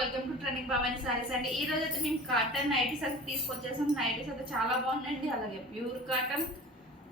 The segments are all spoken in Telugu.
Welcome to trending Bhavani sarees అండి ఈ రోజు అయితే మేము కాటన్ నైటీస్ అయితే తీసుకొచ్చేసాం. నైటీస్ అయితే చాలా బాగున్నాయండి. అలాగే ప్యూర్ కాటన్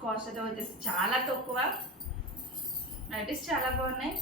కాస్ట్ అయితే వచ్చేసి చాలా తక్కువ. నైటీస్ చాలా బాగున్నాయి.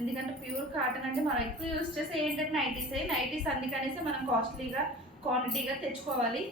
ఎందుకంటే ప్యూర్ కాటన్ అంటే మనం ఎక్కువ యూస్ చేసే ఏంటంటే నైటీస్ నైటీస్ అందుకనేసి మనం కాస్ట్లీగా క్వాంటిటీగా తెచ్చుకోవాలి.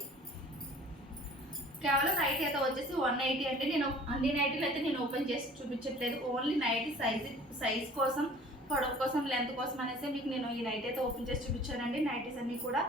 కేవలం నైటీ అయితే వచ్చేసి వన్ నైటీ అంటే నేను అన్ని నైటీలు అయితే నేను ఓపెన్ చేసి చూపించట్లేదు. ఓన్లీ నైటీ సైజ్ సైజ్ కోసం పొడవు కోసం లెంత్ కోసం అనేసి మీకు నేను ఈ నైట్ అయితే ఓపెన్ చేసి చూపించానండి. నైటీస్ అన్నీ కూడా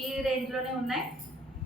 ఈ రేంజ్లోనే ఉన్నాయి.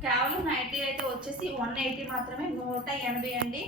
కేవలం నైటీ అయితే వచ్చేసి వన్ ఎయిటీ మాత్రమే నూట ఎనభై అండి.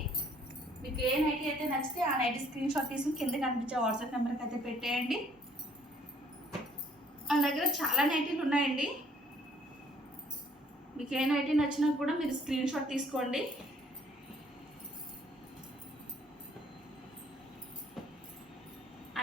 మీకు ఏ నైటీ అయితే నచ్చితే ఆ నైటీ స్క్రీన్ షాట్ తీసుకుని కింద కనిపించే వాట్సాప్ నెంబర్కి అయితే పెట్టేయండి. మన దగ్గర చాలా నైటీలు ఉన్నాయండి. మీకు ఏ నైటీ నచ్చినా కూడా మీరు స్క్రీన్ షాట్ తీసుకోండి.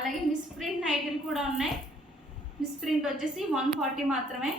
అలాగే మిస్ ప్రింట్ నైటీలు కూడా ఉన్నాయి. మిస్ ప్రింట్ వచ్చేసి వన్ ఫార్టీ మాత్రమే.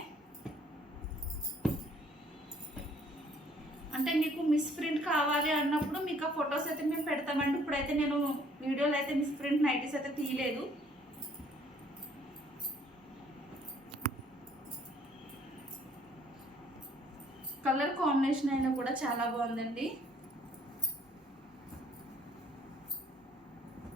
అంటే మీకు మిస్ ప్రింట్ కావాలి అన్నప్పుడు మీకు ఆ ఫొటోస్ అయితే మేము పెడతామండి ఇప్పుడైతే నేను వీడియోలో అయితే మిస్ ప్రింట్ నైటీస్ అయితే తీయలేదు. కలర్ కాంబినేషన్ అయినా కూడా చాలా బాగుందండి.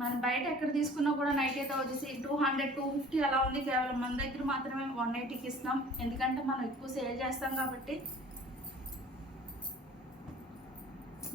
మన బయట ఎక్కడ తీసుకున్నా కూడా నైట్ అయితే వచ్చేసి టూ హండ్రెడ్ టూ ఫిఫ్టీ అలా ఉంది. కేవలం మన దగ్గర మాత్రమే వన్ ఎయిటీకి ఇస్తాం. ఎందుకంటే మనం ఎక్కువ సేల్ చేస్తాం కాబట్టి.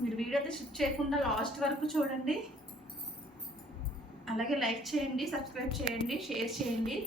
మీరు వీడియో అయితే షిఫ్ట్ చేయకుండా లాస్ట్ వరకు చూడండి. అలాగే లైక్ చేయండి సబ్స్క్రైబ్ చేయండి షేర్ చేయండి.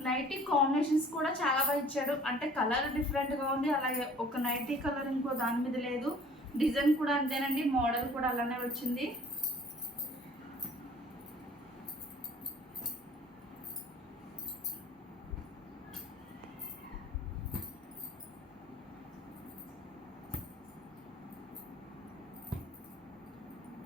నైటీ కాంబినేషన్స్ కూడా చాలా బాగా ఇచ్చాడు అంటే కలర్ డిఫరెంట్గా ఉంది. అలాగే ఒక నైటీ కలర్ ఇంకో దాని మీద లేదు. డిజైన్ కూడా అంతేనండి. మోడల్ కూడా అలానే వచ్చింది.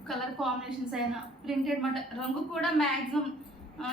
కలర్ కాంబినేషన్స్ అయినా ప్రింటెడ్ మాట. రంగు కూడా మ్యాక్సిమం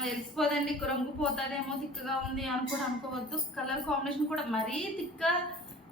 తెలిసిపోదండి. రంగు పోతుందేమో తిక్కగా ఉంది అని కూడా అనుకోవద్దు. కలర్ కాంబినేషన్ కూడా మరీ తిక్క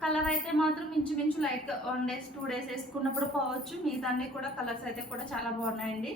కలర్ అయితే మాత్రం ఇంచుమించు light one days two days వేసుకున్నప్పుడు పోవచ్చు. మిగతాన్ని కూడా కలర్స్ అయితే కూడా చాలా బాగున్నాయండి.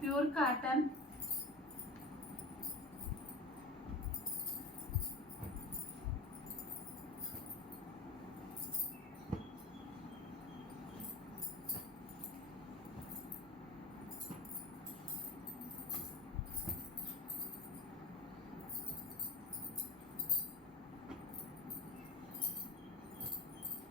ప్యూర్ కాటన్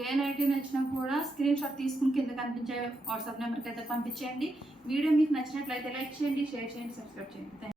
ఏ నైటీ నచ్చినా కూడా స్క్రీన్ షాట్ తీసుకుని కింద కనిపించే వాట్సాప్ నెంబర్కి అయితే పంపించేయండి. వీడియో మీకు నచ్చినట్లయితే లైక్ చేయండి షేర్ చేయండి సబ్స్క్రైబ్ చేయండి. థ్యాంక్